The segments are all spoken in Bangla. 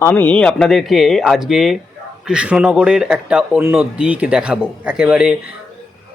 আমি আপনাদেরকে আজকে কৃষ্ণনগরের একটা অন্য দিক দেখাবো। একেবারে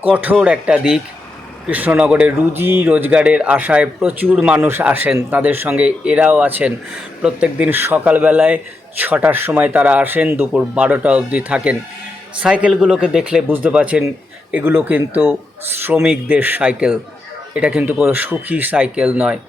কঠোর একটা দিক। কৃষ্ণনগরে রুজি রোজগারের আশায় প্রচুর মানুষ আসেন, তাদের সঙ্গে এরাও আছেন। প্রত্যেক দিন সকালবেলায় ছটার সময় তারা আসেন, দুপুর বারোটা অবধি থাকেন। সাইকেলগুলোকে দেখলে বুঝতে পারছেন, এগুলো কিন্তু শ্রমিকদের সাইকেল। এটা কিন্তু কোনো সুখী সাইকেল নয়।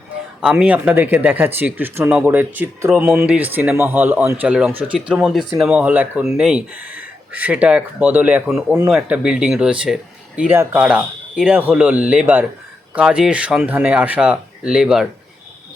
আমি আপনাদেরকে দেখাচ্ছি কৃষ্ণনগরের চিত্রমন্দির সিনেমা হল অঞ্চলের অংশ। চিত্রমন্দির সিনেমা হল এখন নেই। সেটা এক বদলে এখন অন্য একটা বিল্ডিং রয়েছে। ইরা কারা? এরা হলো লেবার। কাজের সন্ধানে আসা লেবার।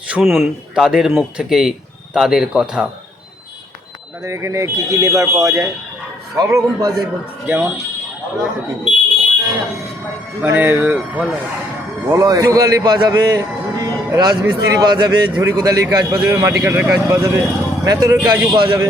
শুনুন তাদের মুখ থেকেই তাদের কথা। আপনাদের এখানে কি কি লেবার পাওয়া যায়? সব রকম পাওয়া যায় যেমন? মানে বলো যোগালি পাওয়া যাবে। রাজমিস্ত্রি পাওয়া যাবে ঝুড়ি কোদালির কাজ পাওয়া যাবে মাটি কাটার কাজ পাওয়া যাবে মেতরের কাজও পাওয়া যাবে।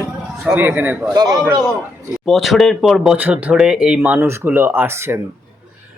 বছরের পর বছর ধরে এই মানুষগুলো আসছেন।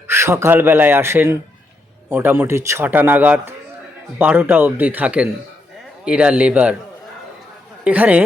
সকালবেলায় আসেন মোটামুটি ছটা নাগাদ বারোটা অবধি থাকেন এরা লেবার। এখানে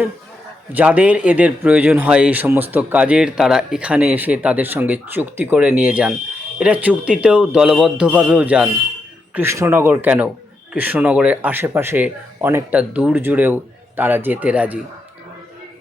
যাদের এদের প্রয়োজন হয় এই সমস্ত কাজের তারা এখানে এসে তাদের সঙ্গে চুক্তি করে নিয়ে যান। এরা চুক্তিতেও দলবদ্ধভাবেও যান। কৃষ্ণনগর কেন? কৃষ্ণনগরের আশেপাশে অনেকটা দূর জুড়েও তারা যেতে রাজি।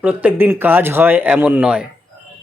প্রত্যেক দিন কাজ হয় এমন নয়,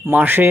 মাসে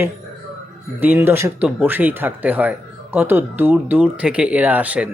দিন দশেক তো বসেই থাকতে হয়, কত দূর দূর থেকে এরা আসেন।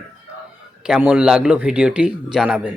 কেমন লাগল ভিডিওটি জানাবেন।